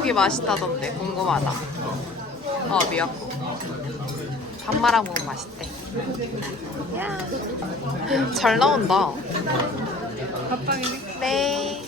미역국이 맛있다던데 궁금하다. 어 미역국. 밥 말아 먹으면 맛있대. 야, 잘 나온다. 밥빵이네. 네.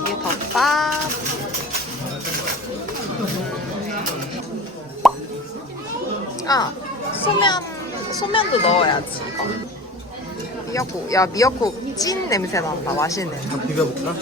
이게 덮밥. 아, 소면, 소면도 넣어야지, 이거. 미역국. 야, 미역국 찐 냄새 난다. 맛있네. 비벼볼까?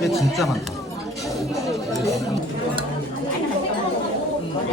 꽤 진짜 많다.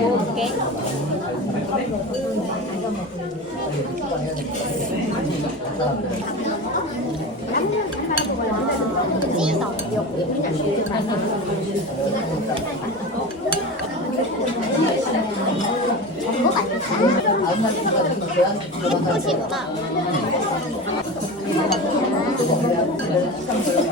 먹어볼게.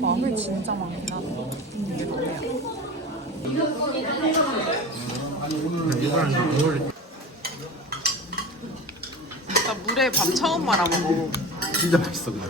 마늘 진짜 많긴 하네. 이게 어울리. 진짜 물에 밥 처음 말아보고. 진짜 맛있어 근데.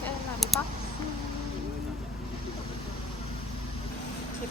셀러리 박스.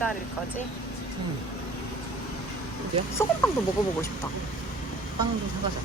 기다릴 거지? 어디야? 소금빵도 먹어보고 싶다. 빵도 사가자.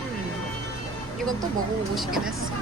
음, 이건 또 먹어보고 싶긴 했어.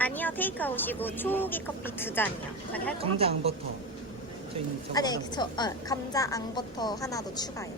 아니요 테이크아웃이고 초기 커피 두 잔이요. 자기 할 거? 감자 앙버터. 저 있는 저. 아, 네, 저 어, 감자 앙버터 하나 더 추가요.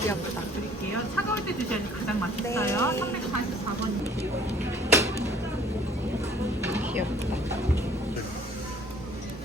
귀엽다. 드릴게요. 차가울 때 드셔야 가장 맛있어요. 네. 344번. 귀엽다.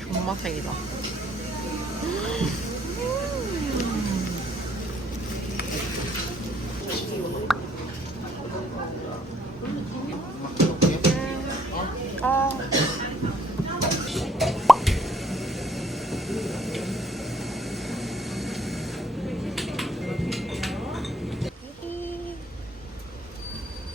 존맛탱이다.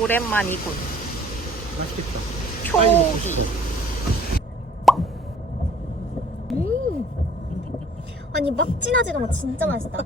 오랜만이군. 맛있겠다. 표. 빨리 먹고 싶어. 아니 막 진하지도 않고 진짜 맛있다.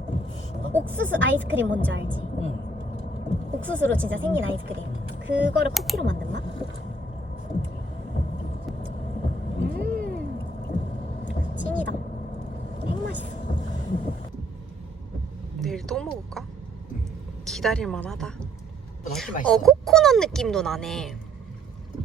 옥수수 아이스크림 뭔지 알지? 응. 옥수수로 진짜 생긴 아이스크림. 그거를 커피로 만든 맛? 음, 찐이다. 핵 맛있어. 내일 또 먹을까? 기다릴만 하다. 맛있어. 어 코코넛 느낌도 나네.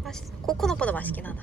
맛있어. 코코넛보다 맛있긴 하다.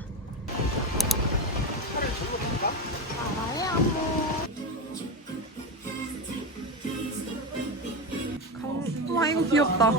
감... 와 이거 귀엽다.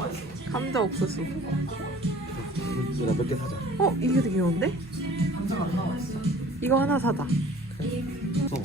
감자 옥수수. 누나 몇개 사자. 어 이게 되게 귀여운데? 이거 하나 사자. 또.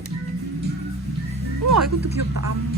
우와 이것도 귀엽다. 암.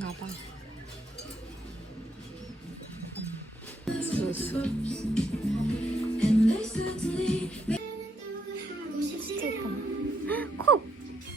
가봐.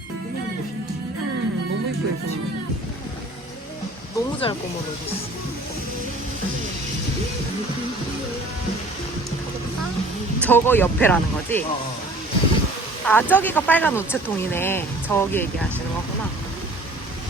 음, 너무 이뻐 이거. 너무 잘 꾸며놓으셨어. 저거 옆에라는 거지? 아 저기가 빨간 우체통이네. 저기 얘기하시는 거구나.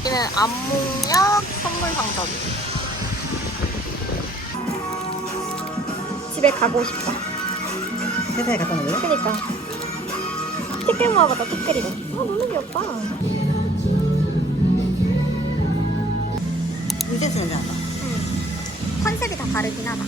여기는 안목역 선물 상점. 집에 가고 싶다. 회사에 갖다 놓을래? 그니까. 티끌 모아봤다, 티끌이네. 아, 너무 귀엽다. 문제 쓰는 줄 알아. 응. 컨셉이 다 다르긴 하다.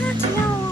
아, 귀여워.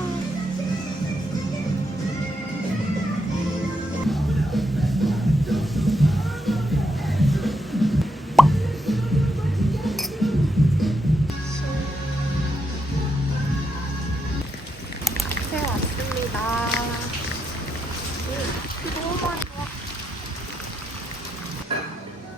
있습니다.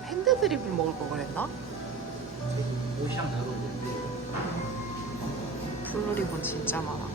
핸드 드립을 먹을 거 그랬나? 오시랑 나도 블루리본 진짜 많아.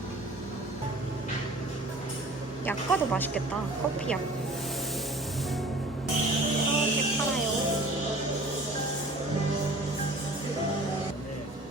약과도 맛있겠다. 커피 약.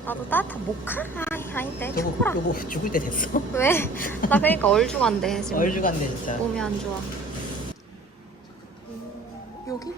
나도 따뜻한 모카? 아, 아닌데. 저거 초코라. 요거 죽을 때 됐어. 왜? 나 그러니까 얼죽한데 지금. 얼죽았네 진짜. 몸이 안 좋아. 여기?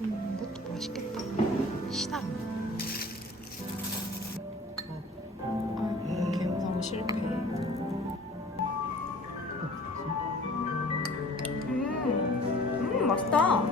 음, 이것도 맛있겠다. 시당. 어, 실패. 음, 음 맛있다.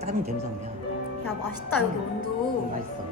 다른 갬성이야. 야 맛있다 여기 음, 온도. 맛있어.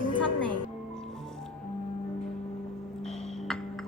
괜찮네.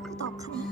꾸덕하네.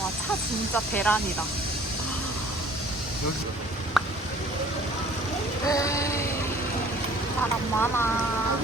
와, 차 진짜 대란이다. 사람 많아.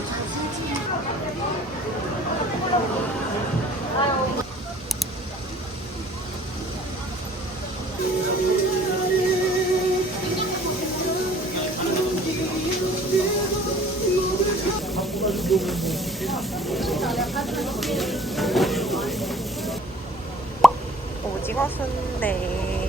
오징어 순대.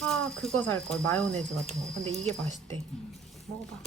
아, 그거 살 걸. 마요네즈 같은 거. 근데 이게 맛있대. 먹어봐.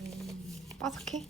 음, 바삭해?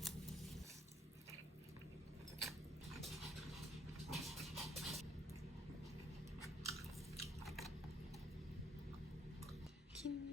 김.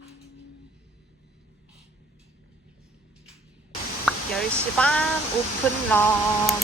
10시 반 오픈런.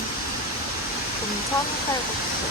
금천 칼국수.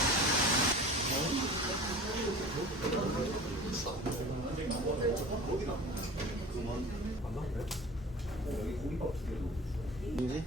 뭐지?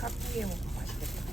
깍두기 먹어 맛있겠다.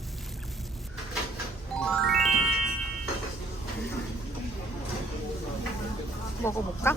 먹어볼까?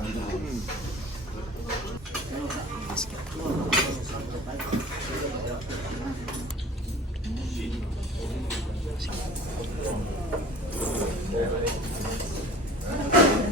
맛있겠다.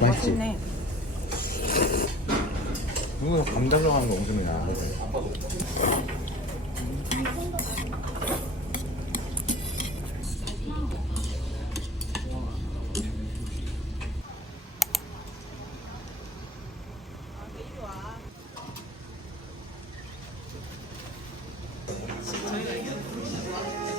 맛있지? 맛있네. 이거 감 달라가는 거 엄청 나.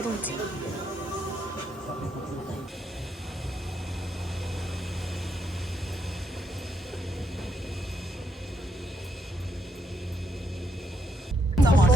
이게 누룽지.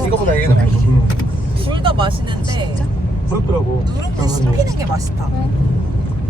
이거보다 얘가 맛있어. 둘 다 맛있는데 부럽더라고. 누룽지 씹히는 게 맛있다.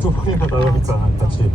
두 번이나 나가니까 같이.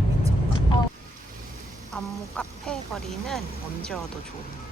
안무 카페 거리는 언제 와도 좋은.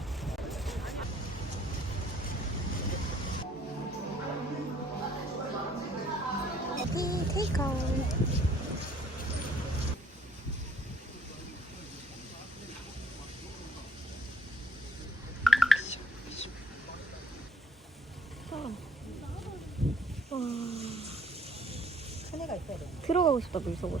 큰애가 있어야 돼. 들어가고 싶다 물속으로.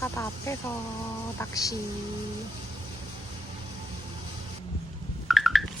바다 앞에서 낚시.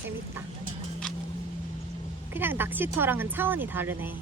재밌다. 그냥 낚시터랑은 차원이 다르네.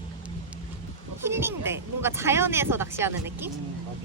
힐링돼. 뭔가 자연에서 낚시하는 느낌? 음, 맞아.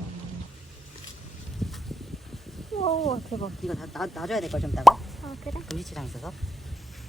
우와 우와 대박. 이거 나, 나, 놔줘야 될 걸 좀 따가? 아 그래? 금지치장 있어서.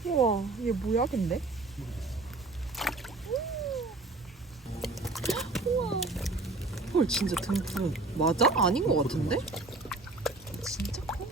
우와, 이게 뭐야, 근데? 우와. 헐 진짜 듬뿍 맞아? 아닌 것 같은데? 진짜 커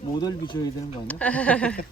모델 비춰야 되는 거 아니야?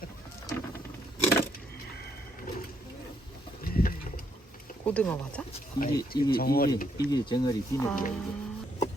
고등어 맞아? 이게 이게 이게 이게 이게 쟁어리 비늘이야 이게.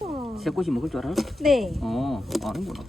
아 새꼬시 먹을 줄 알아? 네. 어 아는구나.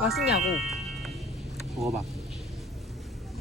맛있냐고. 먹어봐.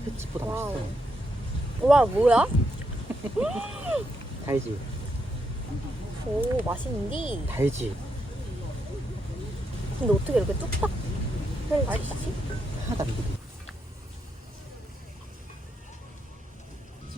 횟집보다 와우. 맛있어. 와 뭐야? 달지? 오 맛있는데. 달지? 근데 어떻게 이렇게 뚝딱 맛있지? 하다 이게.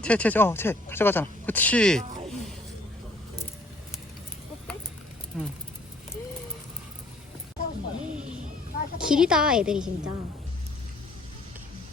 채, 채, 어, 채. 가져가잖아. 그치. 길이다 애들이 진짜.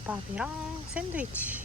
밥이랑 샌드위치.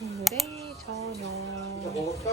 오늘의 저녁. 먹을까?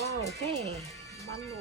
와우, 회. 만로.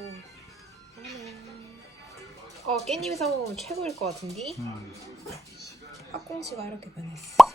어, 깻잎 사먹으면 최고일 것 같은데? 학꽁치가 이렇게 변했어.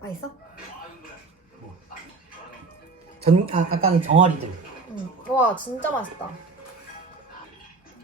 맛있어? 전, 아, 아까는 정어리들. 응. 와 진짜 맛있다.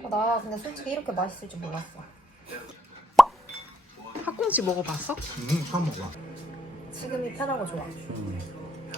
아, 나 근데 솔직히 이렇게 맛있을 줄 몰랐어. 학꽁치 먹어봤어? 음, 처음 먹어. 지금이 편하고 좋아. 음,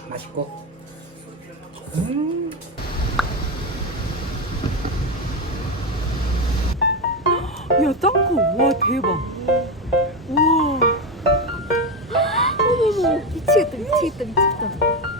맛있고. 야, 땅콩. 와, 대박. 우와. 어머머 미치겠다 미치겠다 미치겠다.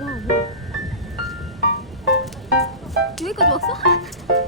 와와 와. 여기까지 왔어? 어,